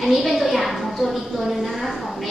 อันนี้เป็นตัวอย่างของโจทย์อีกตัวหนึ่งนะคะของใน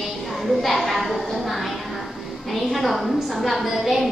รูปแบบการปลูกต้นไม้นะคะ อันนี้ถนนสำหรับเดินเล่น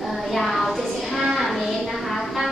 เอ่อยาว 75 เมตรนะคะ ตั้ง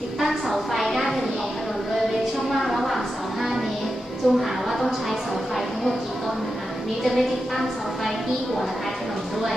ติดตั้งเสาไฟด้านหนึ่งของถนนโดยเว้นช่องว่างระหว่างเสา5เมตรจงหาว่าต้องใช้เสาไฟทั้งหมดกี่ต้นนะคะนี้จะไม่ติดตั้งเสาไฟที่หัวและท้ายถนนด้วย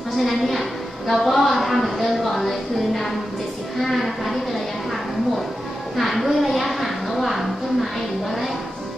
เพราะฉะนั้นเนี่ยเราก็ทำเหมือนเดิมก่อนเลยคือนำ75 นะคะที่เป็นระยะทางทั้งหมด หารด้วยระยะห่างางต้นไม้หรือว่าร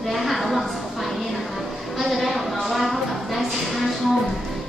ะยะห่างระหว่างเสาไฟเนี่ยนะคะ ก็จะได้ออกมาว่าเท่ากับได้ 15 ช่อง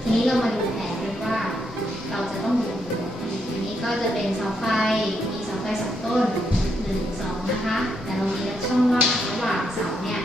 ทีนี้เรามาดูแผนกันว่า เราจะต้องดูอันนี้ก็จะเป็นเสาไฟ มีเสาไฟสองต้น1 2นะคะ แต่เรามีช่องว่างระหว่างเสาเนี่ย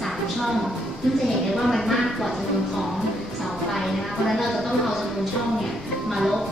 สามช่องซึ่งจะเห็นได้ว่ามันมากกว่าจำนวนของเสาไฟนะคะ เพราะฉะนั้นเราจะต้องเอาจำนวนช่องเนี่ยมาลบ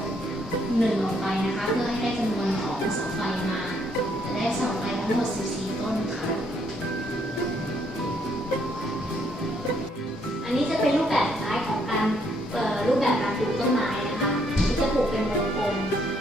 หนึ่งออกไปนะคะ เพื่อให้ได้จำนวนของเสาไฟมา จะได้เสาไฟทั้งหมด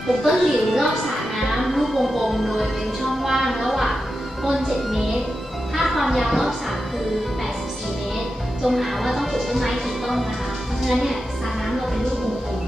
ปลูกต้นหลิวรอบสระน้ำรูปวงกลมโดยเป็นช่องว่างระหว่างต้น 7 เมตร ถ้าความยาวรอบสระคือ 84 เมตร จงหาว่าต้องปลูกต้นไม้กี่ต้นนะคะ เพราะฉะนั้นเนี่ยสระน้ำเราเป็นรูปวงกลม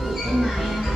ปลูกต้นไม้นะคะ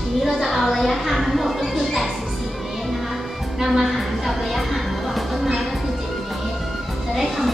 ทีนี้เราจะเอาระยะทางทั้งหมดก็คือ 84 เมตรนะคะนำมาหารกับระยะห่างระหว่างต้นไม้ก็คือ 7 เมตร จะได้คำ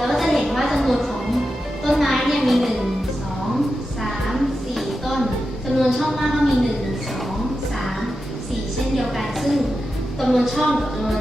เนี่ยเราก็จะเห็นว่าจำนวนของต้นไม้เนี่ยมี 1 2 3 4 ต้นจำนวนช่องว่างก็มี 1 2 3 4 เช่นเดียวกัน ซึ่งจำนวนช่องกับจำนวน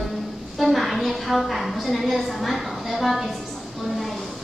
ต้นไม้เนี่ยเท่ากัน เพราะฉะนั้นเราสามารถตอบได้ว่าเป็น 12